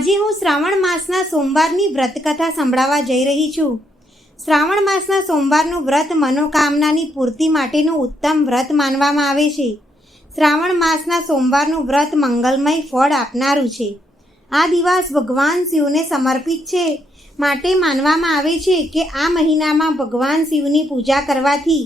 આજે હું શ્રાવણ માસના સોમવારની વ્રતકથા સંભળાવવા જઈ રહી છું. શ્રાવણ માસના સોમવારનું વ્રત મનોકામનાની પૂર્તિ માટેનું ઉત્તમ વ્રત માનવામાં આવે છે. શ્રાવણ માસના સોમવારનું વ્રત મંગલમય ફળ આપનારું છે. આ દિવસ ભગવાન શિવને સમર્પિત છે. માટે માનવામાં આવે છે કે આ મહિનામાં ભગવાન શિવની પૂજા કરવાથી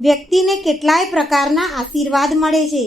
વ્યક્તિને કેટલાય પ્રકારના આશીર્વાદ મળે છે.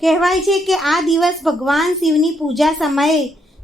કહેવાય છે કે આ દિવસ ભગવાન શિવની પૂજા સમયે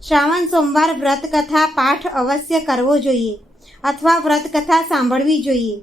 શ્રાવણ સોમવાર વ્રત કથા પાઠ અવશ્ય કરવો જોઈએ અથવા વ્રત કથા સાંભળવી જોઈએ.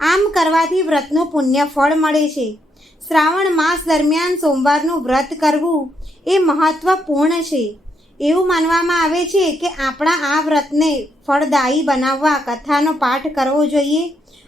આમ કરવાથી વ્રતનું પુણ્ય ફળ મળે છે. શ્રાવણ માસ દરમિયાન સોમવારનું વ્રત કરવું એ મહત્વપૂર્ણ છે. એવું માનવામાં આવે છે કે આપણા આ વ્રતને ફળદાયી બનાવવા કથાનો પાઠ કરવો જોઈએ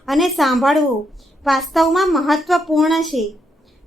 અને સાંભળવું વાસ્તવમાં મહત્વપૂર્ણ છે.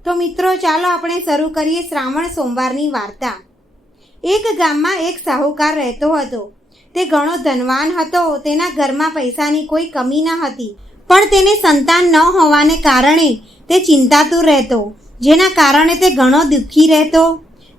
તો મિત્રો, ચાલો આપણે શરૂ કરીએ શ્રાવણ સોમવારની વાર્તા. એક ગામમાં એક સાહુકાર રહેતો હતો. તે ઘણો ધનવાન હતો, તેના ઘરમાં પૈસાની કોઈ કમી ન હતી, પણ તેને સંતાન ન હોવાને કારણે તે ચિંતાતુર રહેતો, જેના કારણે તે ઘણો દુઃખી રહેતો.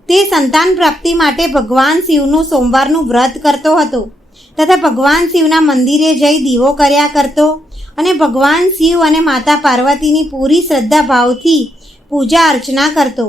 તે સંતાન પ્રાપ્તિ માટે ભગવાન શિવનું સોમવારનું વ્રત કરતો હતો, તથા ભગવાન શિવના મંદિરે જઈ દીવો કર્યા કરતો અને ભગવાન શિવ અને માતા પાર્વતીની પૂરી શ્રદ્ધા ભાવથી પૂજા અર્ચના કરતો.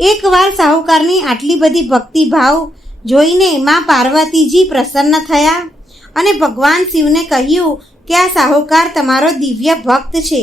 એકવાર સાહુકારની આટલી બધી ભક્તિભાવ જોઈને માં પાર્વતીજી પ્રસન્ન થયા અને ભગવાન શિવને કહ્યું કે આ સાહુકાર તમારો દિવ્ય ભક્ત છે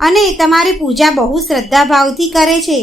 અને તમારી પૂજા બહુ શ્રદ્ધાભાવથી કરે છે,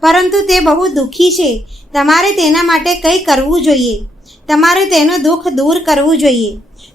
પરંતુ તે બહુ દુઃખી છે. તમારે તેના માટે કંઈ કરવું જોઈએ. તમારે તેનું દુઃખ દૂર કરવું જોઈએ.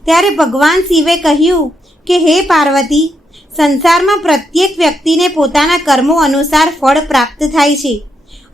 ત્યારે ભગવાન શિવે કહ્યું કે, હે પાર્વતી, સંસારમાં પ્રત્યેક વ્યક્તિને પોતાના કર્મો અનુસાર ફળ પ્રાપ્ત થાય છે.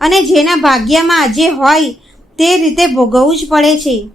અને જેના ભાગ્યમાં જે હોય તે રીતે ભોગવવું જ પડે છે.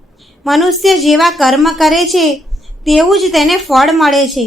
મનુષ્ય જેવા કર્મ કરે છે, તેવું જ તેને ફળ મળે છે.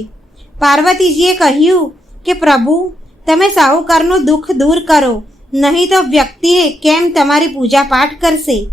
પાર્વતીજીએ કહ્યું કે, પ્રભુ, તમે સાહુકારનું દુઃખ દૂર કરો, નહીં તો વ્યક્તિએ કેમ તમારી પૂજા પાઠ કરશે?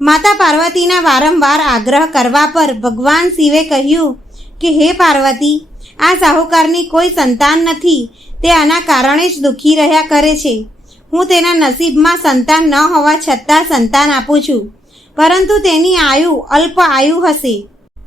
માતા પાર્વતીના વારંવાર આગ્રહ કરવા પર ભગવાન શિવે કહ્યું કે, હે પાર્વતી, આ સાહુકારની કોઈ સંતાન નથી, તે આના કારણે જ દુઃખી રહ્યા કરે છે. હું તેના નસીબમાં સંતાન ન હોવા છતાં સંતાન આપું છું. પરંતુ તેની આયુ અલ્પ આયુ હશે.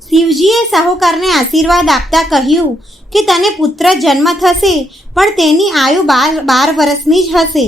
શિવજીએ સાહુકારને આશીર્વાદ આપતા કહ્યું કે તને પુત્ર જન્મ થશે, પણ તેની આયુ બાર બાર વર્ષની જ હશે.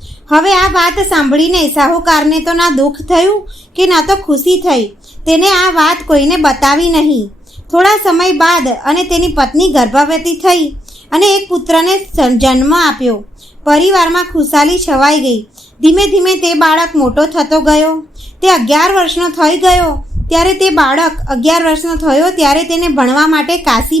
હવે આ વાત સાંભળીને સાહુકારને તો ના દુઃખ થયું કે ના તો ખુશી થઈ. તેને આ વાત કોઈને બતાવી નહીં. થોડા સમય બાદ અને તેની પત્ની ગર્ભવતી થઈ અને એક પુત્રને જન્મ આપ્યો. પરિવારમાં ખુશાલી છવાઈ ગઈ. ધીમે ધીમે તે બાળક મોટો થતો ગયો. તે અગિયાર વર્ષનો થઈ ગયો. ત્યારે તે બાળક અગિયાર વર્ષનો થયો ત્યારે તેને ભણવા માટે કાશી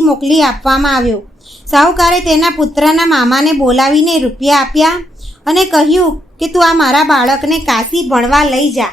મોકલી આપવામાં આવ્યો. સાહુકારે તેના પુત્રના મામાને બોલાવીને રૂપિયા આપ્યા અને કહ્યું કે તું આ મારા બાળકને કાશી ભણવા લઈ જા.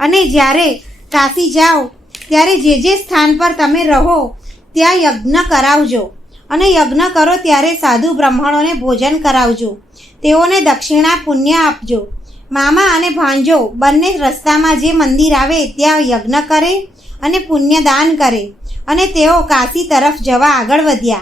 અને જ્યારે કાશી જાઓ, ત્યારે જે જે સ્થાન પર તમે રહો, ત્યાં યજ્ઞ કરાવજો. અને યજ્ઞ કરો ત્યારે સાધુ બ્રાહ્મણોને ભોજન કરાવજો. તેઓને દક્ષિણા પુણ્ય આપજો. મામા અને ભાંજો બંને રસ્તામાં જે મંદિર આવે ત્યાં યજ્ઞ કરે અને પુણ્યદાન કરે અને તેઓ કાશી તરફ જવા આગળ વધ્યા.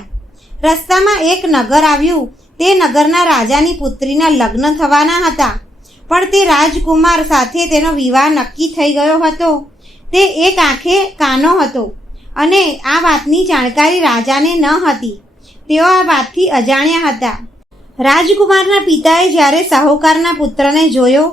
રસ્તામાં એક નગર આવ્યું. તે નગરના રાજાની પુત્રીના લગ્ન થવાના હતા. પણ તે રાજકુમાર સાથે તેનો વિવાહ નક્કી થઈ ગયો હતો. તે એક આંખે કાનો હતો. અને આ વાતની જાણકારી રાજાને ન હતી. તેઓ આ વાતથી અજાણ્યા હતા. રાજકુમારના પિતાએ જ્યારે સાહુકારના પુત્રને જોયો,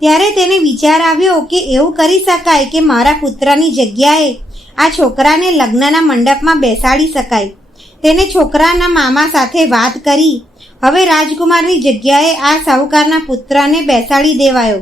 ત્યારે તેને વિચાર આવ્યો કે એવું કરી શકાય કે મારા પુત્રની જગ્યાએ આ છોકરાને લગ્નના મંડપમાં બેસાડી શકાય. તેને છોકરાના મામા સાથે વાત કરી, હવે રાજકુમારની જગ્યાએ આ સાહુકારના પુત્રને બેસાડી દેવાયો.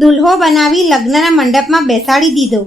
દુલ્હો બનાવી લગ્નના મંડપમાં બેસાડી દીધો.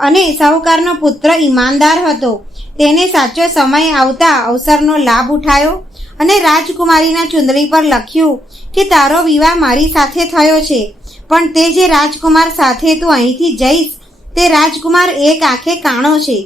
અને સાહુકારનો પુત્ર ઈમાનદાર હતો. તેને સાચો સમય આવતા અવસરનો લાભ ઉઠાયો અને રાજકુમારીના ચુંદડી પર લખ્યું કે, તારો વિવાહ મારી સાથે થયો છે, પણ તે જે રાજકુમાર સાથે તું અહીંથી જઈશ, તે રાજકુમાર એક આંખે કાણો છે.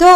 તો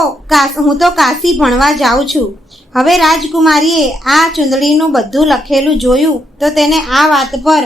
હું તો કાશી ભણવા જાઉં છું. હવે રાજકુમારીએ આ ચુંદડીનું બધું લખેલું જોયું તો તેને આ વાત પર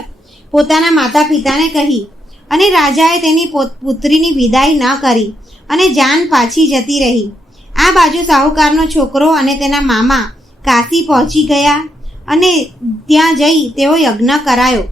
પોતાના માતા પિતાને કહી અને રાજાએ તેની પુત્રીની વિદાય ન કરી અને જાન પાછી જતી રહી. આ બાજુ સાહુકારનો છોકરો અને તેના મામા કાશી પહોંચી ગયા અને ત્યાં જઈ તેઓ યજ્ઞ કરાયો.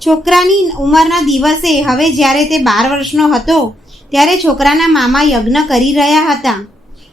છોકરાની ઉંમરના દિવસે હવે જ્યારે તે બાર વર્ષનો હતો, ત્યારે છોકરાના મામા યજ્ઞ કરી રહ્યા હતા.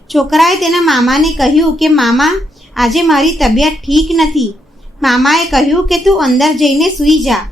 છોકરાએ તેના મામાને કહ્યું કે, મામા, આજે મારી તબિયત ઠીક નથી. મામાએ કહ્યું કે, તું અંદર જઈને સૂઈ જા.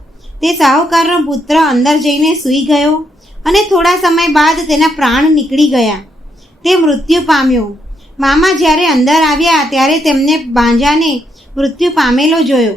તે સાહુકારનો પુત્ર અંદર જઈને સૂઈ ગયો અને થોડા સમય બાદ તેના પ્રાણ નીકળી ગયા. તે મૃત્યુ પામ્યો. મામા જ્યારે અંદર આવ્યા ત્યારે તેમને ભાંજાને મૃત્યુ પામેલો જોયો.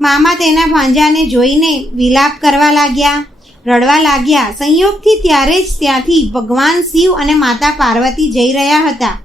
મામા તેના ભાંજાને જોઈને વિલાપ કરવા લાગ્યા, રડવા લાગ્યા. સંયોગથી ત્યારે જ ત્યાંથી ભગવાન શિવ અને માતા પાર્વતી જઈ રહ્યા હતા.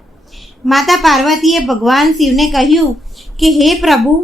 માતા પાર્વતીએ ભગવાન શિવને કહ્યું કે, હે પ્રભુ,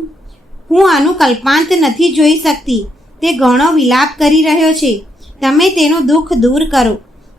હું આનું કલ્પાંત નથી જોઈ શકતી. તે ઘણો વિલાપ કરી રહ્યો છે. તમે તેનું દુઃખ દૂર કરો.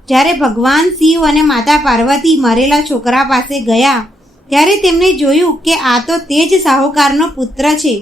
જ્યારે ભગવાન શિવ અને માતા પાર્વતી મરેલા છોકરા પાસે ગયા, ત્યારે તેમણે જોયું કે આ તો તે જ સાહુકારનો પુત્ર છે.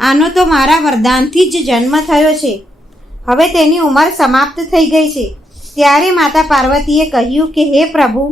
આનો તો મારા વરદાનથી જ જન્મ થયો છે. હવે તેની ઉંમર સમાપ્ત થઈ ગઈ છે. ત્યારે માતા પાર્વતીએ કહ્યું કે, હે પ્રભુ,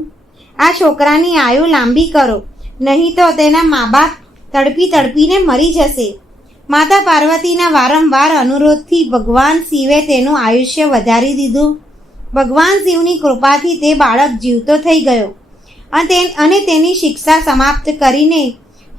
આ છોકરાની આયુ લાંબી કરો. નહીં તો તેના મા બાપ તડપી તડપીને મરી જશે. માતા પાર્વતીના વારંવાર અનુરોધથી ભગવાન શિવે તેનું આયુષ્ય વધારી દીધું. ભગવાન શિવની કૃપાથી તે બાળક જીવતો થઈ ગયો અને તેની શિક્ષા સમાપ્ત કરીને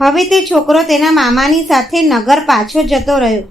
હવે તે છોકરો તેના મામાની સાથે નગર પાછો જતો રહ્યો.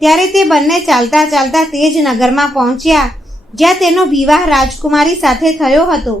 ત્યારે તે બંને ચાલતા ચાલતા તે જ નગરમાં પહોંચ્યા, જ્યાં તેનો વિવાહ રાજકુમારી સાથે થયો હતો.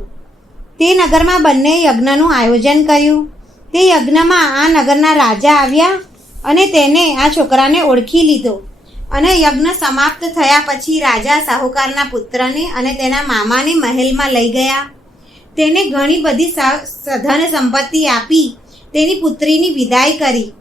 તે નગરમાં બંને યજ્ઞનું આયોજન કર્યું. તે યજ્ઞમાં આ નગરના રાજા આવ્યા અને તેને આ છોકરાને ઓળખી લીધો. અને યજ્ઞ સમાપ્ત થયા પછી રાજા સાહુકારના પુત્રને અને તેના મામાને મહેલમાં લઈ ગયા. તેને ઘણી બધી સધન સંપત્તિ આપી, તેની પુત્રીની વિદાય કરી.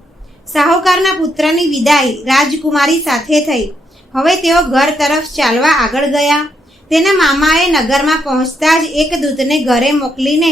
સાહુકારના પુત્રની વિદાય રાજકુમારી સાથે થઈ. હવે તેઓ ઘર તરફ ચાલવા આગળ ગયા. તેના મામાએ નગરમાં પહોંચતા જ એક દૂતને ઘરે મોકલીને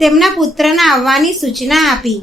તેમના પુત્રના આવવાની સૂચના આપી.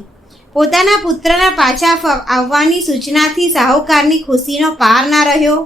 પોતાના પુત્રના પાછા આવવાની સૂચનાથી સાહુકારની ખુશીનો પાર ના રહ્યો.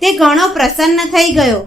તે ઘણો પ્રસન્ન થઈ ગયો.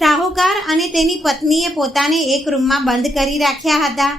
સાહુકાર અને તેની પત્નીએ પોતાને એક રૂમમાં બંધ કરી રાખ્યા હતા.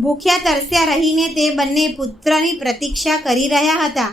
ભૂખ્યા તરસ્યા રહીને તે બંને પુત્રની પ્રતીક્ષા કરી રહ્યા હતા.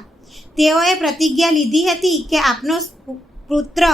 તેઓએ પ્રતિજ્ઞા લીધી હતી કે આપનો પુત્ર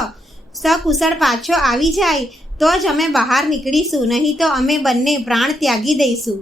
સકુશળ પાછો આવી જાય તો જ અમે બહાર નીકળીશું, નહીં તો અમે બંને પ્રાણ ત્યાગી દઈશું.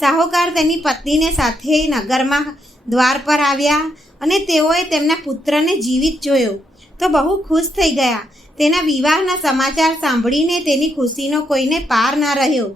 સાહુકાર તેની પત્નીને સાથે નગરમાં દ્વાર પર આવ્યા અને તેઓએ તેમના પુત્રને જીવિત જોયો. તો બહુ ખુશ થઈ ગયા. તેના વિવાહના સમાચાર સાંભળીને તેની ખુશીનો કોઈને પાર ના રહ્યો.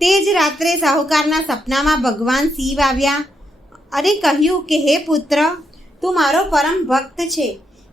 તે જ રાત્રે સાહુકારના સપનામાં ભગવાન શિવ આવ્યા અને કહ્યું કે, હે પુત્ર, તું મારો પરમ ભક્ત છે.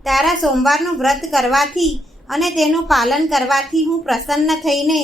તારા સોમવારનું વ્રત કરવાથી અને તેનું પાલન કરવાથી હું પ્રસન્ન થઈને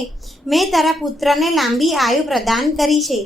મેં તારા પુત્રને લાંબી આયુ પ્રદાન કરી છે.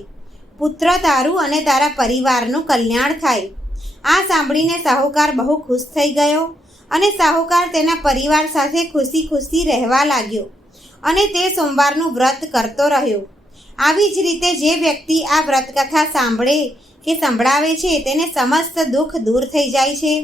પુત્ર તારું અને તારા પરિવારનું કલ્યાણ થાય. આ સાંભળીને સાહુકાર બહુ ખુશ થઈ ગયો અને સાહુકાર તેના પરિવાર સાથે ખુશી ખુશી રહેવા લાગ્યો અને તે સોમવારનું વ્રત કરતો રહ્યો. આવી જ રીતે જે વ્યક્તિ આ વ્રતકથા સાંભળે કે સંભળાવે છે તેને સમસ્ત દુઃખ દૂર થઈ જાય છે.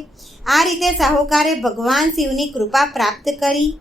આ રીતે સાહુકારે ભગવાન શિવની કૃપા પ્રાપ્ત કરી.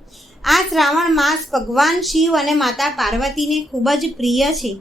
આ શ્રાવણ માસ ભગવાન શિવ અને માતા પાર્વતીને ખૂબ જ પ્રિય છે.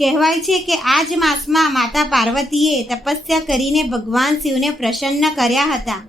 કહેવાય છે કે આ જ માસમાં માતા પાર્વતીએ તપસ્યા કરીને ભગવાન શિવને પ્રસન્ન કર્યા હતા.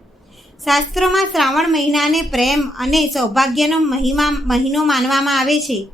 શાસ્ત્રોમાં શ્રાવણ મહિનાને પ્રેમ અને સૌભાગ્યનો મહિમા, મહિનો માનવામાં આવે છે.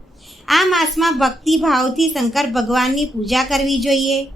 આ માસમાં ભક્તિભાવથી શંકર ભગવાનની પૂજા કરવી જોઈએ.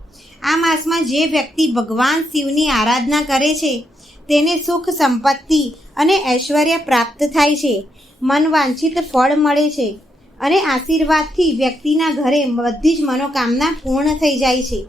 આ માસમાં જે વ્યક્તિ ભગવાન શિવની આરાધના કરે છે, તેને સુખ, સંપત્તિ અને ઐશ્વર્ય પ્રાપ્ત થાય છે. મન વાંછિત ફળ મળે છે. અને આશીર્વાદથી વ્યક્તિના ઘરે બધી જ મનોકામના પૂર્ણ થઈ જાય છે.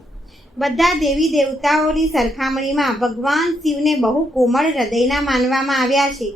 બધા દેવી દેવતાઓની સરખામણીમાં ભગવાન શિવને બહુ કોમળ હૃદયના માનવામાં આવ્યા છે.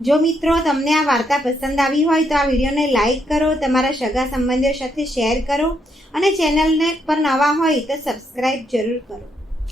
જો મિત્રો તમને આ વાર્તા પસંદ આવી હોય તો આ વિડીયોને લાઇક કરો, તમારા સગા સંબંધીઓ સાથે શેર કરો અને ચેનલને પર નવા હોય તો સબસ્ક્રાઈબ જરૂર કરો.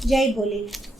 જય ભોલેનાથ.